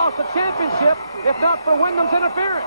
lost the championship if not for Windham's interference.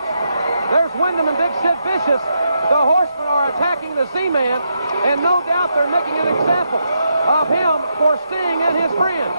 There's Wyndham and Big Sid Vicious. The horsemen are attacking the Z-Man, and no doubt they're making an example of him for Sting and his friends.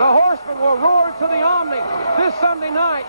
The horsemen will roar to the Omni this Sunday night,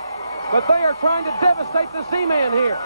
but they are trying to devastate the Z-Man here.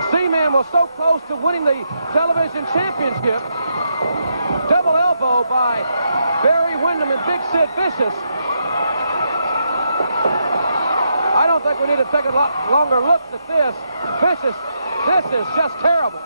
The Z-Man was so close to winning the television championship. Double elbow by And Big Sid Vicious. I don't think we need to take a lot longer look at this. Vicious, this is just terrible.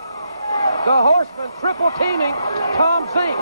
The Horsemen triple teaming Tom Zenk.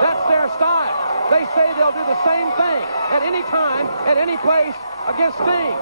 That's their style. They say they'll do the same thing at any time, at any place against Sting.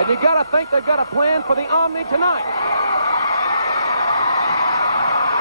And you got to think they've got a plan for the Omni tonight.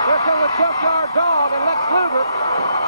Here comes the Junkyard Dog and Lex Luger.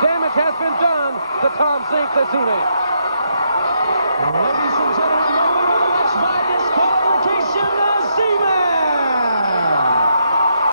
Damage has been done to Tom Zenk